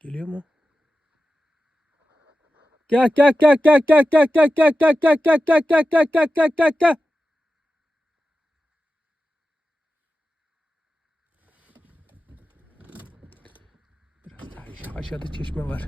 Geliyor mu? Gel gel gel gel gel gel gel gel gel gel gel gel gel gel gel gel gel gel Biraz daha aşağı- aşağıda çeşme var.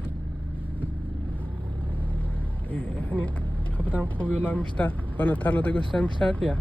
Ee, hani kapıdan kovuyorlarmış da bana tarlada göstermişlerdi ya.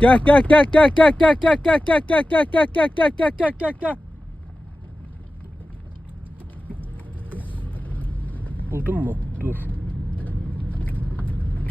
Gel gel gel gel gel gel gel gel gel gel gel gel gel gel gel gel gel gel Buldun mu? Dur.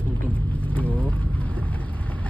Buldum. Yok.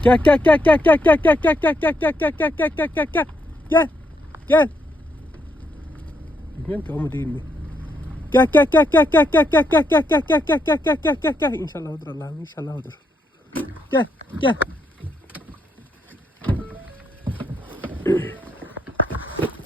Gel gel gel gel gel gel gel gel gel gel gel gel gel gel gel gel gel gel gel Bilmiyorum ki o mu değil mi? Gel gel gel gel gel gel gel gel gel gel gel gel gel gel gel gel gel İnşallah odur Allah'ım inşallah odur. Gel gel.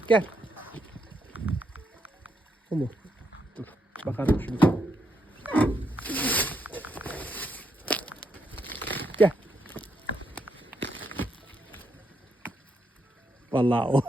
Gel. O mu? Dur. Bakalım şimdi. Gel. Vallahi o.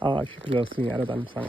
Aa şükür olsun yaradanım sana.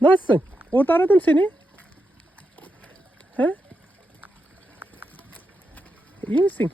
Nasılsın? Orada aradım seni. He? İyi misin?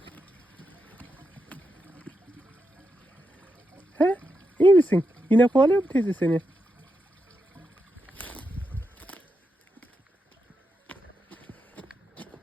He? İyi misin? Yine kovalıyor mu teyze seni?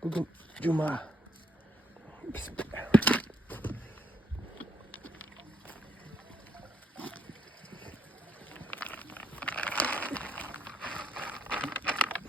Bugün cuma. Bismillah.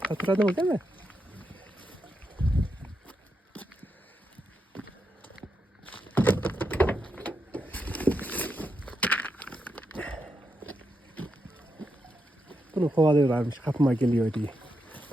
Hatırladınız değil mi? Bunu kovalıyorlarmış kapıma geliyor diye.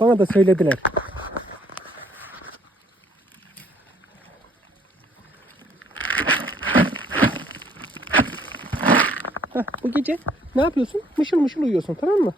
Bana da söylediler. Heh, bu gece ne yapıyorsun? Mışıl mışıl uyuyorsun tamam mı?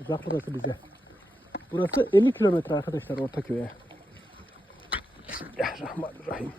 Uzak burası bize. Burası 50 kilometre arkadaşlar Ortaköy'e. Bismillahirrahmanirrahim.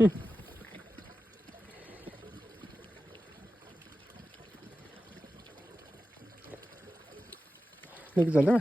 झालं